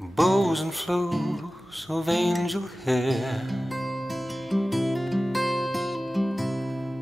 bows and flows of angel hair,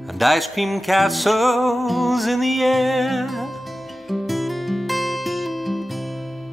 and ice cream castles in the air,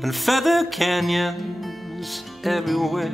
and feather canyons everywhere.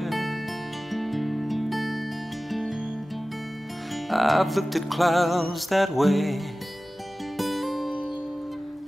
I've looked at clouds that way,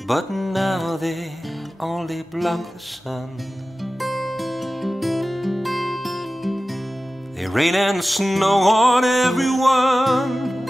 but now they only block the sun. Rain and snow on everyone.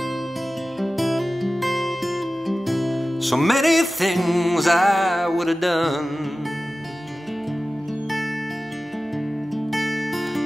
So many things I would have done.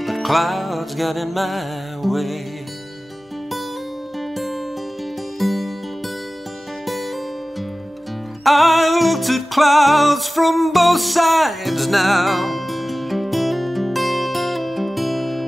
But clouds got in my way. I looked at clouds from both sides now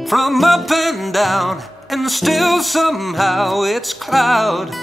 From up and down And still somehow it's cloud.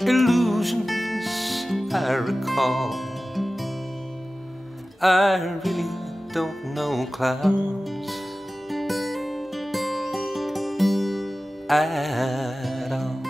Illusions I recall. I really don't know clouds. At all.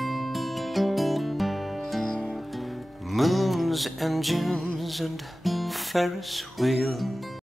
Moons and Junes and Ferris wheel